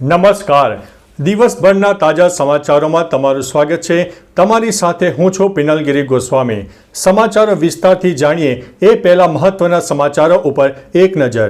નમસ્કાર. દિવસભરના તાજા સમાચારોમાં તમારું સ્વાગત છે. તમારી સાથે હું છું પિનલગીરી ગોસ્વામી. સમાચારો વિસ્તારથી જાણીએ એ પહેલા મહત્વના સમાચારો ઉપર એક નજર.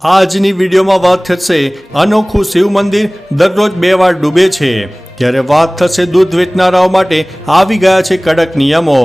આજની વિડીયોમાં વાત થશે અનોખું શિવ મંદિર દરરોજ બે વાર ડૂબે છે. ત્યારે વાત થશે દૂધ વેચનારાઓ માટે આવી ગયા છે કડક નિયમો.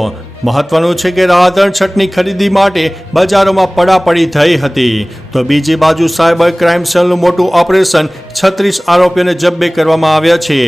મહત્વનું છે કે રાધણ છઠની ખરીદી માટે બજારોમાં પડાપડી થઈ હતી. તો બીજી બાજુ સાયબર ક્રાઇમ સેલનું મોટું ઓપરેશન છત્રીસ આરોપીઓને જબ્બે કરવામાં આવ્યા છે.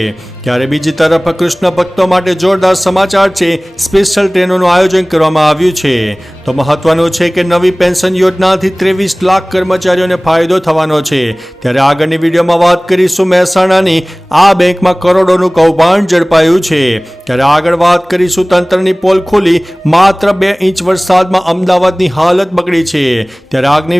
ત્યારે બીજી તરફ કૃષ્ણ ભક્તો માટે જોરદાર સમાચાર છે. સ્પેશિયલ ટ્રેનોનું આયોજન કરવામાં આવ્યું છે. તો મહત્વનું છે કે નવી પેન્શન યોજનાથી ત્રેવીસ લાખ કર્મચારીઓને ફાયદો થવાનો છે. ત્યારે આગળની વિડીયોમાં વાત કરીશું મહેસાણાની. આ બેંકમાં કરોડોનું કૌભાંડ ઝડપાયું છે. ત્યારે આગળ વાત કરીશું તંત્રની પોલ ખોલી. માત્ર બે ઇંચ વરસાદમાં અમદાવાદની હાલત બગડી છે. ત્યારે આગની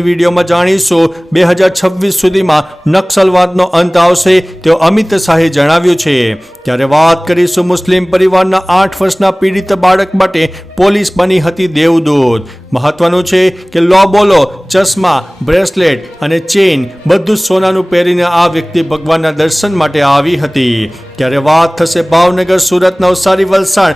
વિડીયોમાં જાણીશું, બે હજાર છવ્વીસ સુધીમાં નક્સલવાદનો અંત આવશે તેવું અમિત શાહે જણાવ્યું છે. ત્યારે વાત કરીશું મુસ્લિમ પરિવારના આઠ વર્ષના પીડિત બાળક માટે પોલીસ બની હતી દેવદૂત. મહત્વનું છે કે લો બોલો, ચશ્મા, બ્રેસલેટ અને ચેઇન બધું સોનાનું પહેરીને આ વ્યક્તિ ભગવાનના દર્શન માટે આવી હતી. ત્યારે વાત થશે ભાવનગર સુરત નવસારી વલસાડ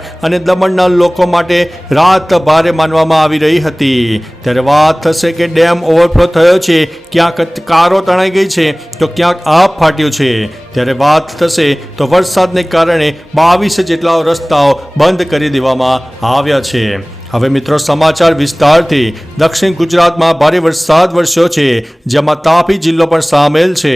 અને દમણના લોકો માટે રાત ભારે માનવામાં આવી રહી હતી. ત્યારે વાત થશે કે ડેમ ઓવરફ્લો થયો છે, ક્યાંક કારો તણાઈ ગઈ છે, તો ક્યાંક આપ ફાટ્યું છે. ત્યારે વાત થશે તો વરસાદને કારણે બાવીસ જેટલા રસ્તાઓ બંધ કરી દેવામાં આવ્યા છે. હવે મિત્રો, સમાચાર વિસ્તારથી દક્ષિણ ગુજરાતમાં ભારે વરસાદ વરસ્યો છે, જેમાં તાપી જિલ્લો પણ સામેલ છે.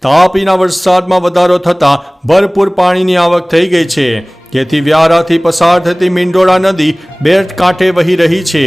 તાપીના વરસાદમાં વધારો થતાં ભરપૂર પાણીની આવક થઈ ગઈ છે. જેથી વ્યારાથી પસાર થતી મીંડોળા નદી બેટ કાંઠે વહી રહી છે.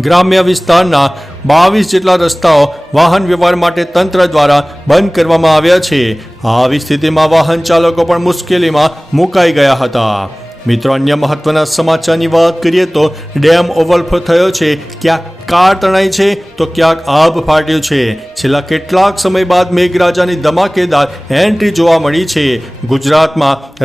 ગ્રામ્ય વિસ્તારના બાવીસ જેટલા રસ્તાઓ વાહન વ્યવહાર માટે તંત્ર દ્વારા બંધ કરવામાં આવ્યા છે. આવી સ્થિતિમાં વાહન ચાલકો પણ મુશ્કેલીમાં મુકાઈ ગયા હતા. મિત્રો અન્ય મહત્વના સમાચારની વાત કરીએ તો ડેમ ઓવરફ્લો થયો છે. ક્યાંક કાર તણાઈ છે, તો ક્યાંક આભ ફાટ્યું છે. છેલ્લા કેટલાક સમય બાદ મેઘરાજાની ધમાકેદાર એન્ટ્રી જોવા મળી છે. ગુજરાતમાં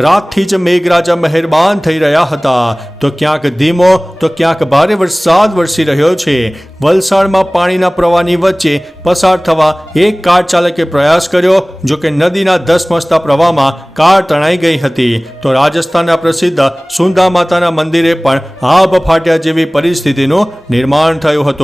રાતથી જ મેઘરાજા મહેરબાન થઈ રહ્યા હતા. તો ક્યાંક ધીમો, તો ક્યાંક ભારે વરસાદ વરસી રહ્યો છે. વલસાડમાં પાણીના પ્રવાહની વચ્ચે પસાર થવા એક કાર ચાલકે પ્રયાસ કર્યો, જો કે નદીના ધસમસતા પ્રવાહમાં કાર તણાઈ ગઈ હતી. તો રાજસ્થાનના પ્રસિદ્ધ સુંદા માતાના મંદિરે પણ આભ ફાટ્યા જેવી પરિસ્થિતિનું નિર્માણ થયું હતું.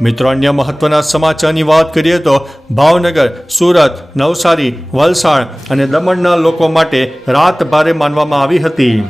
મિત્રો, અન્ય મહત્વના સમાચારની વાત કરીએ તો ભાવનગર, સુરત, નવસારી, વલસાડ અને દમણના લોકો માટે રાત ભારે માનવામાં આવી હતી.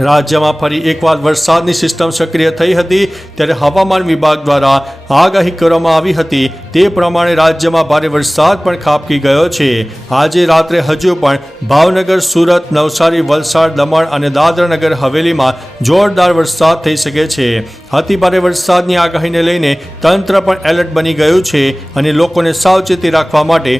રાજ્યમાં ફરી એકવાર વરસાદની સિસ્ટમ સક્રિય થઈ હતી. ત્યારે હવામાન વિભાગ દ્વારા આગાહી કરવામાં આવી હતી. તે પ્રમાણે રાજ્યમાં ભારે વરસાદ પણ ખાબકી ગયો છે. આજે રાત્રે હજુ પણ ભાવનગર, સુરત, નવસારી, વલસાડ, દમણ અને દાદરાનગર હવેલીમાં જોરદાર વરસાદ થઈ શકે છે. અતિ ભારે વરસાદની આગાહીને લઈને તંત્ર પણ એલર્ટ બની ગયું છે અને લોકોને સાવચેતી રાખવા માટે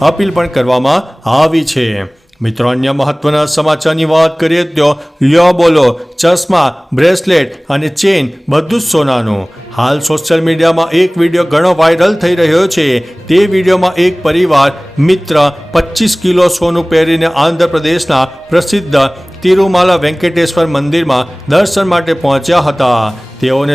અપીલ પણ કરવામાં આવી છે. મિત્રો અન્ય મહત્વના સમાચારની વાત કરીએ તો લ્યો બોલો, ચશ્મા, બ્રેસલેટ અને ચેન બધું જ સોનાનું. હાલ સોશિયલ મીડિયામાં એક વીડિયો ઘણો વાયરલ થઈ રહ્યો છે. તે વિડીયોમાં એક પરિવાર, મિત્ર પચીસ કિલો સોનું પહેરીને આંધ્રપ્રદેશના પ્રસિદ્ધ તિરુમાલા વેંકટેશ્વર મંદિરમાં દર્શન માટે પહોંચ્યા હતા. તેઓને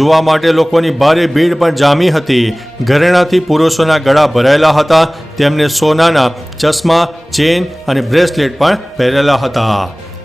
જોવા માટે લોકોની ભારે ભીડ પણ જામી હતી. ઘરેણાથી પુરુષોના ગળા ભરાયેલા હતા. તેમને સોનાના ચશ્મા, ચેન અને બ્રેસલેટ પણ પહેરેલા હતા.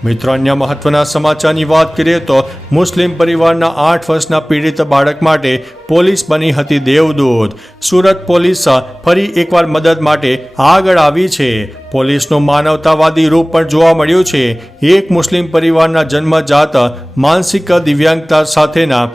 મિત્રો અન્ય મહત્વના સમાચારની વાત કરીએ તો મુસ્લિમ પરિવારના આઠ વર્ષના પીડિત બાળક માટે પોલીસ બની હતી દેવદૂત. સુરત પોલીસ ફરી એકવાર મદદ માટે આગળ આવી છે. પોલીસનું માનવતાવાદી રૂપ પણ જોવા મળ્યું છે. એક મુસ્લિમ પરિવારના જન્મજાત માનસિક દિવ્યાંગતા સાથેના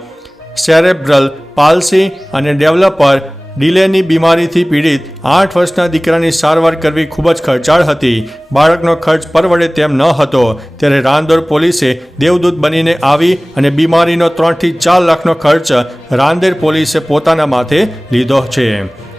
સેરેબ્રલ પાલસી અને ડેવલપર ડિલેની બીમારીથી પીડિત આઠ વર્ષના દીકરાની સારવાર કરવી ખૂબ જ ખર્ચાળ હતી. બાળકનો ખર્ચ પરવડે તેમ ન હતો. ત્યારે રાંદોર પોલીસે દેવદૂત બનીને આવી અને બીમારીનો ત્રણથી ચાર લાખનો ખર્ચ રાંદેર પોલીસે પોતાના માથે લીધો છે.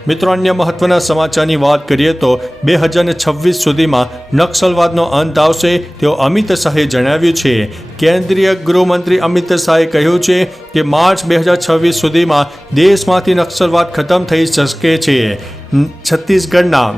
મિત્રો, અન્ય મહત્વના સમાચારની વાત કરીએ તો બે હજાર છવ્વીસ સુધીમાં નક્સલવાદનો અંત આવશે તેવું અમિત શાહે જણાવ્યું છે. કેન્દ્રીય ગૃહમંત્રી અમિત શાહે કહ્યું છે કે માર્ચ બે હજાર છવ્વીસ સુધીમાં દેશમાંથી નક્સલવાદ ખતમ થઈ શકે છે. છત્તીસગઢના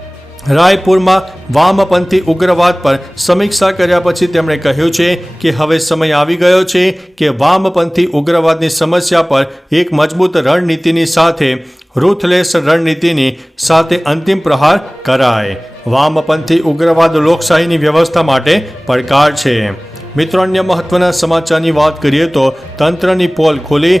રાયપુરમાં વામપંથી ઉગ્રવાદ પર સમીક્ષા કર્યા પછી તેમણે કહ્યું છે કે હવે સમય આવી ગયો છે કે વામપંથી ઉગ્રવાદની સમસ્યા પર એક મજબૂત રણનીતિની સાથે રૂથલેસ રણનીતિની સાથે અંતિમ પ્રહાર કરાય. વામપંથી ઉગ્રવાદ લોકશાહીની વ્યવસ્થા માટે પડકાર છે. મિત્રો, અન્ય મહત્વના સમાચારની વાત કરીએ તો તંત્રની પોલ ખોલી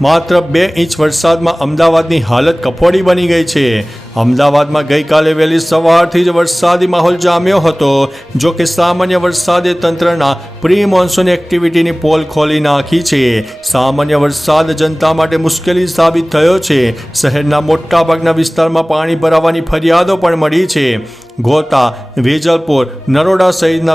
માત્ર બે ઇંચ વરસાદમાં અમદાવાદની હાલત કફોડી બની ગઈ છે. અમદાવાદમાં ગઈકાલે વહેલી સવારથી જ વરસાદી માહોલ જામ્યો હતો, જો કે સામાન્ય વરસાદે તંત્રના પ્રી મોન્સૂન એક્ટિવિટીની પોલ ખોલી નાખી છે. સામાન્ય વરસાદ જનતા માટે મુશ્કેલી સાબિત થયો છે. શહેરના મોટાભાગના વિસ્તારમાં પાણી ભરાવાની ફરિયાદો પણ મળી છે. ગોતા, વેજલપુર, નરોડા સહિતના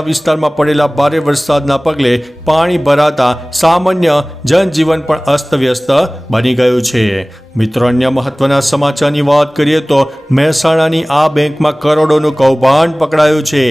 વિસ્તારમાં પડેલા ભારે વરસાદના પગલે પાણી ભરાતા સામાન્ય જનજીવન પણ અસ્તવ્યસ્ત બની ગયું છે. મિત્રો, અન્ય મહત્વના સમાચારની વાત કરીએ તો મહેસાણાની આ બેંકમાં કરોડોનું કૌભાંડ પકડાયું છે.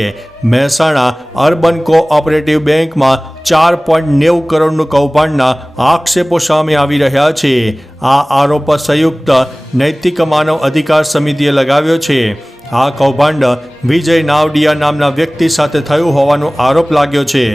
મહેસાણા અર્બન કોઓપરેટિવ બેંકમાં ચાર પોઈન્ટ નેવું કરોડનું કૌભાંડના આક્ષેપો સામે આવી રહ્યા છે. આ આરોપ સંયુક્ત નૈતિક માનવ અધિકાર સમિતિએ લગાવ્યો છે. આ કૌભાંડ વિજય નાવડિયા નામના વ્યક્તિ સાથે થયું હોવાનો આરોપ લાગ્યો છે.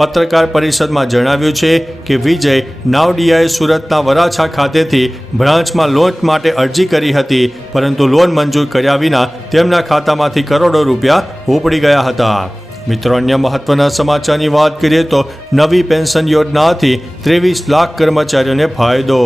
પત્રકાર પરિષદમાં જણાવ્યું છે કે વિજય નાવડિયાએ સુરતના વરાછા ખાતેથી બ્રાન્ચમાં લોન માટે અરજી કરી હતી, પરંતુ લોન મંજૂર કર્યા વિના તેમના ખાતામાંથી કરોડો રૂપિયા ઉપડી ગયા હતા. મિત્રો, અન્ય મહત્વના સમાચારની વાત કરીએ તો નવી પેન્શન યોજનાથી ત્રેવીસ લાખ કર્મચારીઓને ફાયદો.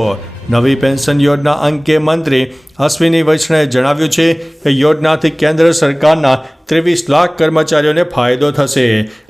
નવી પેન્શન યોજના અંગે મંત્રી અશ્વિની વૈષ્ણવે જણાવ્યું છે કે યોજનાથી કેન્દ્ર સરકારના ત્રેવીસ લાખ કર્મચારીઓને ફાયદો થશે.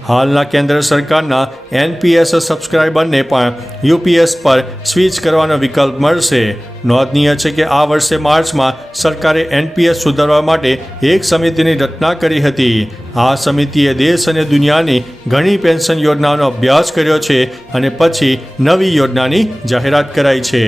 હાલના કેન્દ્ર સરકારના એનપીએસ સબસ્ક્રાઇબરને પણ યુપીએસ પર સ્વિચ કરવાનો વિકલ્પ મળશે. નોંધનીય છે કે આ વર્ષે માર્ચમાં સરકારે એનપીએસ સુધારવા માટે એક સમિતિની રચના કરી હતી. આ સમિતિએ દેશ અને દુનિયાની ઘણી પેન્શન યોજનાઓનો અભ્યાસ કર્યો છે અને પછી નવી યોજનાની જાહેરાત કરાઈ છે.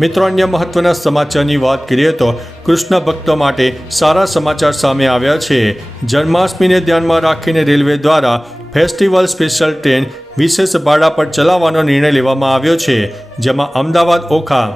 મિત્રો, અન્ય મહત્વના સમાચારની વાત કરીએ તો કૃષ્ણ ભક્તો માટે સારા સમાચાર સામે આવ્યા છે. જન્માષ્ટમીને ધ્યાનમાં રાખીને રેલવે દ્વારા ફેસ્ટિવલ સ્પેશિયલ ટ્રેન વિશેષ ભાડા પર ચલાવવાનો નિર્ણય લેવામાં આવ્યો છે, જેમાં અમદાવાદ ઓખા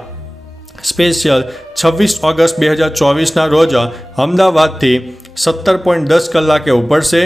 સ્પેશિયલ છવ્વીસ ઓગસ્ટ બે હજાર ચોવીસના રોજ અમદાવાદથી સત્તર પોઈન્ટ દસ કલાકે ઉપડશે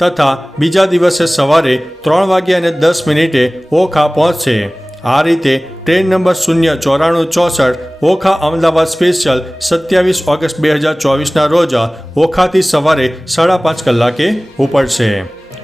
તથા બીજા દિવસે સવારે ત્રણ વાગ્યા અને દસ મિનિટે ઓખા પહોંચશે. આ રીતે ટ્રેન નંબર શૂન્ય ચોરાણું ચોસઠ ઓખા અમદાવાદ સ્પેશિયલ સત્યાવીસ ઓગસ્ટ બે હજાર ચોવીસના રોજ ઓખાથી સવારે સાડા પાંચ કલાકે ઉપડશે.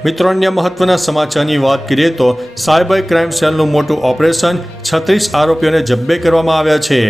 મિત્રો, અન્ય મહત્વના સમાચારની વાત કરીએ તો સાયબર ક્રાઇમ સેલનું મોટું ઓપરેશન છત્રીસ આરોપીઓને જબ્બે કરવામાં આવ્યા છે.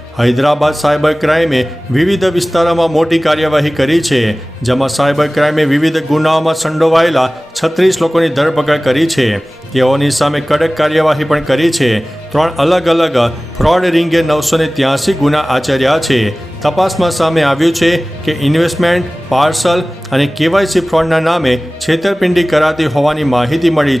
હૈદરાબાદ સાયબર ક્રાઇમે વિવિધ વિસ્તારોમાં મોટી કાર્યવાહી કરી છે, જેમાં સાયબર ક્રાઇમે વિવિધ ગુનાઓમાં સંડોવાયેલા છત્રીસ લોકોની ધરપકડ કરી છે. તેઓની સામે કડક કાર્યવાહી પણ કરી છે. ત્રણ અલગ અલગ ફ્રોડ રિંગે નવસો ને ગુના આચર્યા છે. તપાસમાં સામે આવ્યું છે કે ઇન્વેસ્ટમેન્ટ, પાર્સલ અને કેવાયસી ફ્રોડના નામે છેતરપિંડી કરાતી હોવાની માહિતી મળી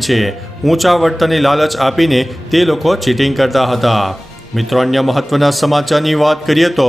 છે. ઊંચા વળતરની લાલચ આપીને તે લોકો ચીટિંગ કરતા હતા. મિત્રો, અન્ય મહત્વના સમાચારની વાત કરીએ તો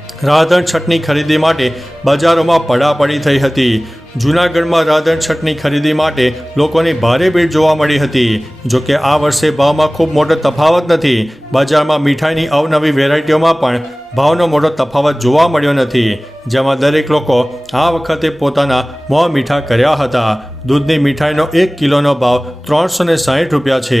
રાધણ છઠની ખરીદી માટે બજારોમાં પડાપડી થઈ હતી. જૂનાગઢમાં રાધણ છઠની ખરીદી માટે લોકોની ભારે ભીડ જોવા મળી હતી. જોકે આ વર્ષે ભાવમાં ખૂબ મોટો તફાવત નથી. બજારમાં મીઠાઈની અવનવી વેરાયટીઓમાં પણ ભાવનો મોટો તફાવત જોવા મળ્યો નથી. જેમાં દરેક લોકો આ વખતે પોતાના મોં મીઠા કર્યા હતા. દૂધની મીઠાઈનો એક કિલોનો ભાવ ત્રણસો ને સાહીઠ રૂપિયા છે.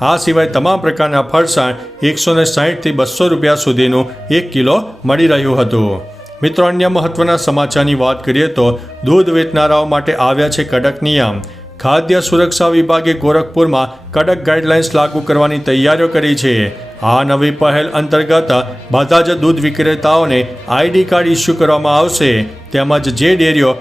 આ સિવાય તમામ પ્રકારના ફરસાણ એકસો ને સાહીઠથી બસો રૂપિયા સુધીનું એક કિલો મળી રહ્યું હતું. મિત્રો, અન્ય મહત્વના સમાચારની વાત કરીએ તો દૂધ વેચનારાઓ માટે આવ્યા છે કડક નિયમ. ખાદ્ય સુરક્ષા વિભાગે ગોરખપુરમાં કડક ગાઈડલાઇન્સ લાગુ કરવાની તૈયારીઓ કરી છે. આ નવી પહેલ અંતર્ગત બધા જ દૂધ વિક્રેતાઓને આઈડી કાર્ડ ઇસ્યુ કરવામાં આવશે. તેમજ જે ડેરીઓ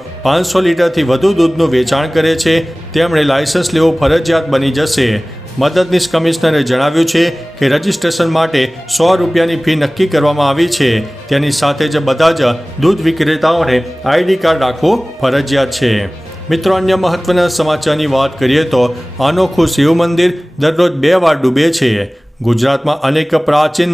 પાંચસો લીટરથી વધુ દૂધનું વેચાણ કરે છે, તેમણે લાયસન્સ લેવું ફરજિયાત બની જશે. મદદનીશ કમિશનરે જણાવ્યું છે કે રજિસ્ટ્રેશન માટે સો રૂપિયાની ફી નક્કી કરવામાં આવી છે. તેની સાથે જ બધા જ દૂધ વિક્રેતાઓને આઈડી કાર્ડ રાખવું ફરજિયાત છે. મિત્રો, અન્ય મહત્વના સમાચારની વાત કરીએ તો અનોખું શિવ મંદિર દરરોજ બે વાર ડૂબે છે. ગુજરાતમાં અનેક પ્રાચીન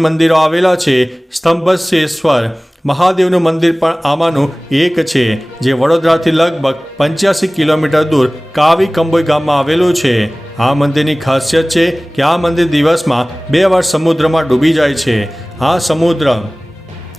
મંદિરો આવેલા છે. સ્તંભેશ્વર મહાદેવનું મંદિર પણ આમાંનું એક છે, જે વડોદરાથી લગભગ પંચ્યાસી કિલોમીટર દૂર કાવી કંબોઈ ગામમાં આવેલું છે. આ મંદિરની ખાસિયત છે કે આ મંદિર દિવસમાં બે વાર સમુદ્રમાં ડૂબી જાય છે. આ સમુદ્ર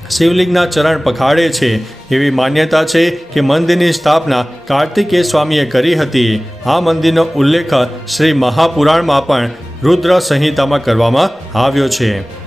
શિવલિંગના ચરણ પખાડે છે. એવી માન્યતા છે કે મંદિરની સ્થાપના કાર્તિકેય સ્વામીએ કરી હતી. આ મંદિરનો ઉલ્લેખ શ્રી મહાપુરાણમાં પણ રુદ્ર સંહિતામાં કરવામાં આવ્યો છે.